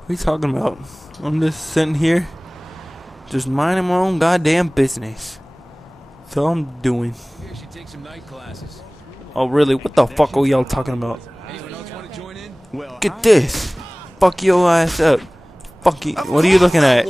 What are you talking about? I'm just sitting here, just minding my own goddamn business. That's all I'm doing. Here some night classes. Oh, really? What the fuck are y'all talking about? Anyone else want to join in? Well, Get this. Fuck your ass up. Fuck you. What are you looking at?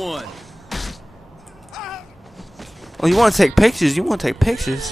Oh, you want to take pictures? You want to take pictures?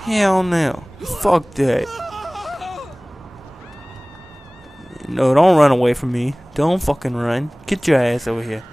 Hell no. Fuck that. No, don't run away from me. Don't fucking run. Get your ass over here.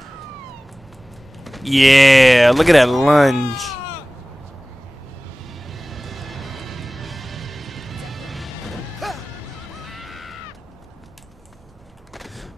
Yeah, look at that lunge.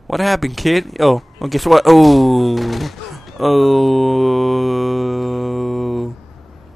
What happened, kid? Oh, well, guess what? Oh, oh.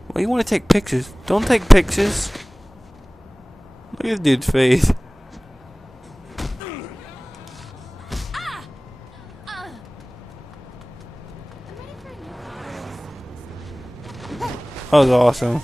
Well, you want to take pictures? Don't take pictures. Look at this dude's face. That was awesome.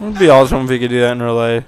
It'd be awesome if we could do that in life.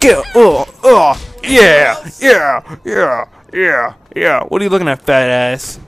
Get oh oh yeah yeah yeah yeah yeah. What are you looking at, fat ass?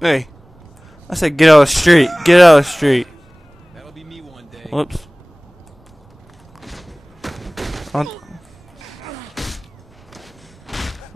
Hey, I said get out of the street. Get out of the street. That'll be me one day. Whoops. I'll-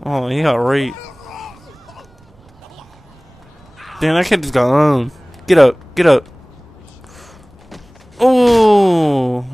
Oh, he got raped. Damn, that kid just got owned. Get up, get up. Oh.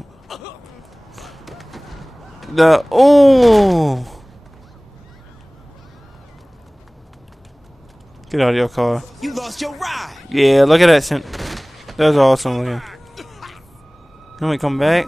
The oh. Get out of your car. you lost your ride. Yeah, look at that. Cent- that was awesome looking. Can we come back?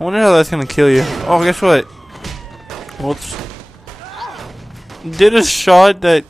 I wonder how that's gonna kill you. Oh, guess what? Whoops. Did a shot that.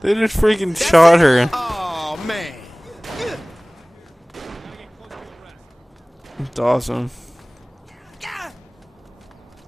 They just freaking shot her. Oh man. It's awesome.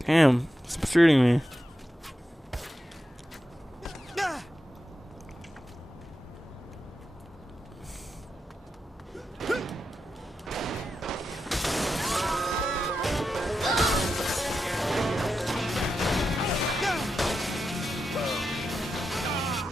Damn, it's shooting me.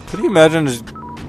Could you imagine just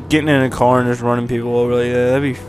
getting in a car and just running people over like that? That'd be,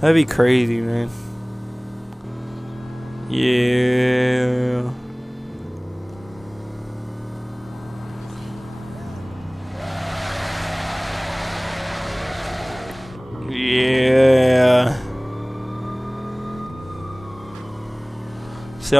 that'd be crazy, man. Yeah.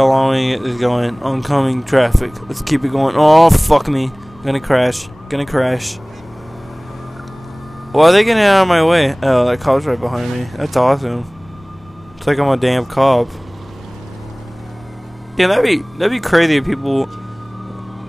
Long it is going. Oncoming traffic. Let's keep it going. Oh, fuck me. Gonna crash. Gonna crash. Why are they getting out of my way? Oh, that cop's right behind me. That's awesome. It's like I'm a damn cop. Yeah, that'd be that'd be crazy if people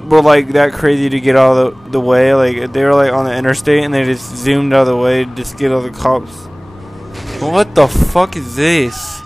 were like that crazy to get out of the, the way. Like they were like on the interstate and they just zoomed out of the way to just get all the cops. What the fuck is this?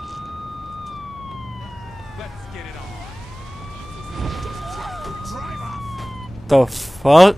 The fuck?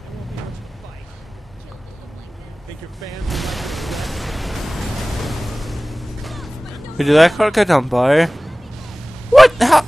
Wait, did that car catch on fire? What? How?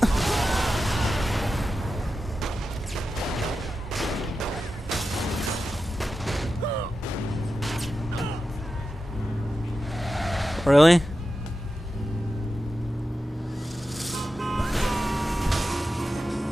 Really?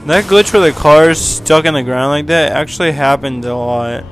That glitch where the car's stuck in the ground like that actually happened a lot.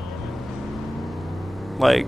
Like,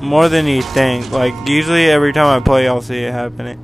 more than you think. Like, usually every time I play, I'll see it happening.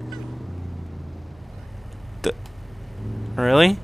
Really?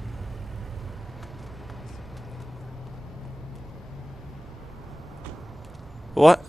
What?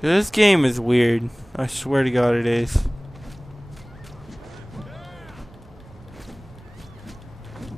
This game is weird. I swear to God it is.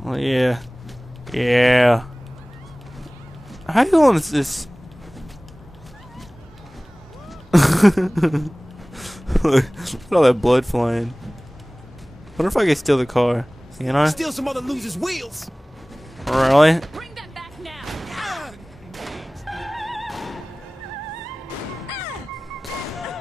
Oh yeah. Yeah. How you going this? Look at all that blood flying. Wonder if I could steal the car. You know? Steal some other loser's wheels. Really? Bring that back now.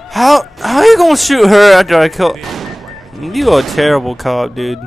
How how you gonna shoot her after I kill? You a terrible cop, dude.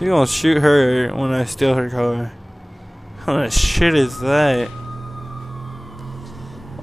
You gonna shoot her when I steal her car? What kind of shit is that?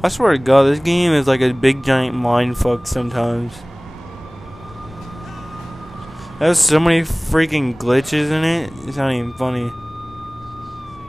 I swear to God, this game is like a big giant mind fuck sometimes. There's so many freaking glitches in it. It's not even funny.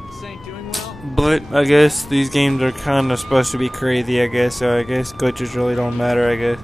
This ain't doing well. But I guess these games are kind of supposed to be crazy. I guess so. I guess glitches really don't matter. I guess.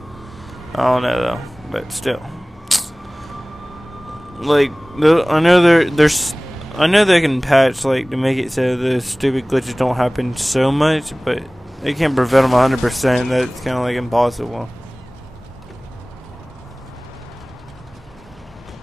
I don't know though, but still. Like the, I know there there's I know they can patch like to make it so the stupid glitches don't happen so much, but they can't prevent them 100%. That's kind of like impossible.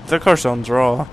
That car sounds raw.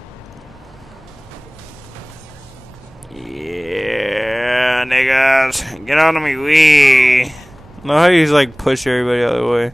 Yeah, niggas, get out of me, wee. No, how you just like push everybody out of the way.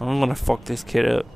I'm gonna fuck this kid up.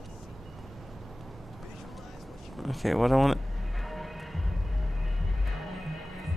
Okay, what I want to.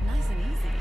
Nice and easy.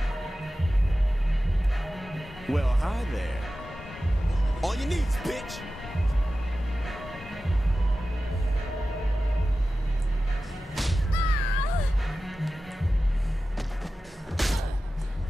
Well, hi there. On your knees, bitch.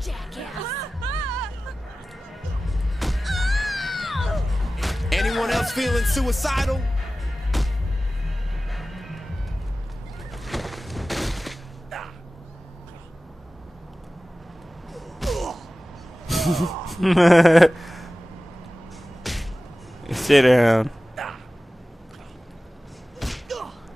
Jackass. Anyone else feeling suicidal? Sit down.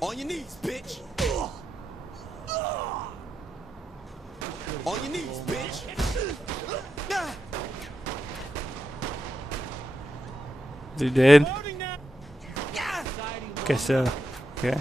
On your knees, bitch. On your knees, bitch. You dead? Guess so. Okay.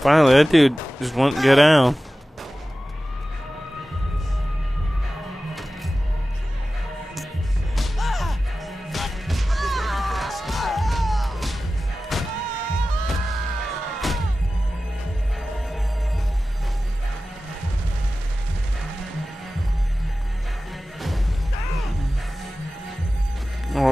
Finally, that dude just won't get down.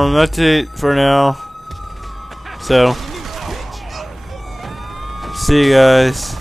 Um, that's it for now. So, see you guys.